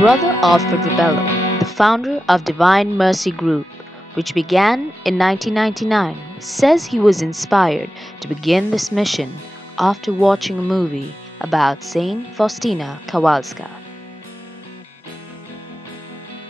Brother Alfred Rebello, the founder of Divine Mercy Group, which began in 1999, says he was inspired to begin this mission after watching a movie about Saint Faustina Kowalska.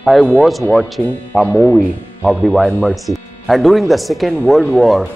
I was watching a movie of Divine Mercy, and during the Second World War,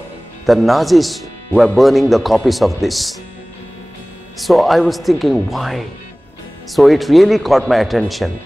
the Nazis were burning the copies of this. So I was thinking, why? So it really caught my attention.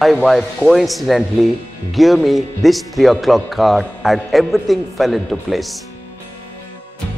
My wife coincidentally gave me this 3 o'clock card and everything fell into place.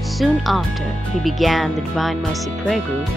Soon after he began the Divine Mercy Prayer Group,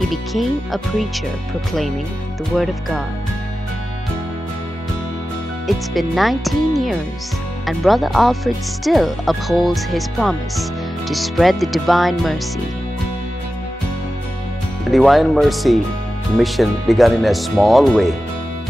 he became a preacher proclaiming the Word of God. It's been 19 years, and Brother Alfred still upholds his promise to spread the Divine Mercy. Divine Mercy mission began in a small way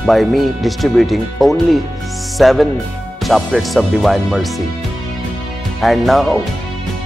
by me distributing only seven chaplets of Divine Mercy. And now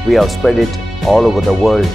we have spread it all over the world.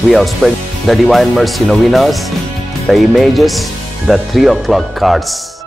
We have spread the Divine Mercy novenas, the images, the 3 o'clock cards.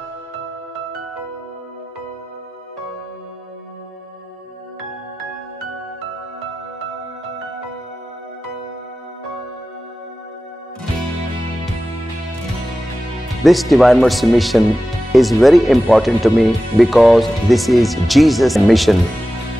This Divine Mercy mission is very important to me because this is Jesus' mission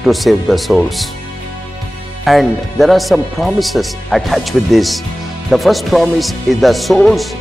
to save the souls. And there are some promises attached with this. The first promise is the souls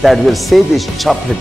that will say this chaplet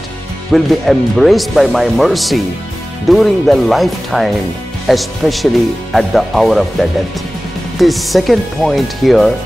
will be embraced by my mercy during the lifetime, especially at the hour of their death. This second point here,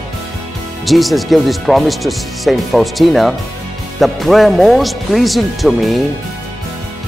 Jesus gave this promise to Saint Faustina. The prayer most pleasing to me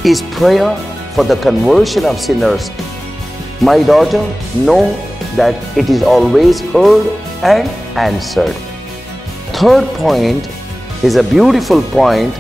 is prayer for the conversion of sinners. My daughter, know that it is always heard and answered. Third point is a beautiful point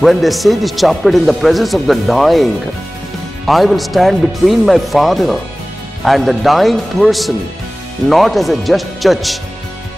when they say this chaplet in the presence of the dying. I will stand between my father and the dying person, not as a just judge,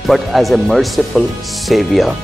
but as a merciful savior.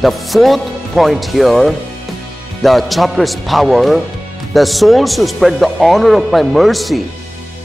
The fourth point here, the chaplet's power, the souls who spread the honor of my mercy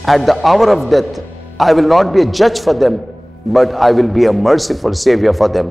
at the hour of death I will not be a judge for them, but I will be a merciful Savior for them.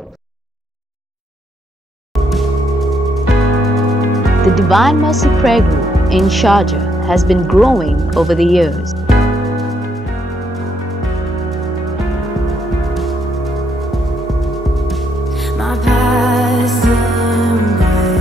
The Divine Mercy Prayer Group in Sharjah has been growing over the years. My past embraced,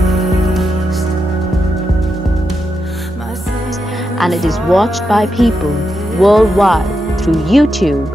my sin and it is watched by people worldwide through YouTube,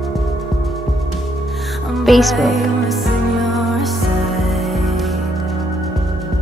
Facebook,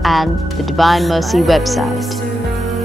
and the Divine Mercy website.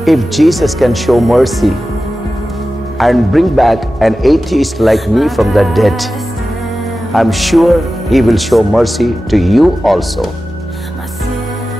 If Jesus can show mercy and bring back an atheist like me from the dead, I'm sure He will show mercy to you also.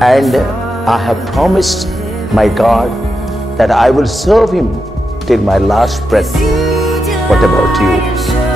And I have promised my God that I will serve Him till my last breath. What about you?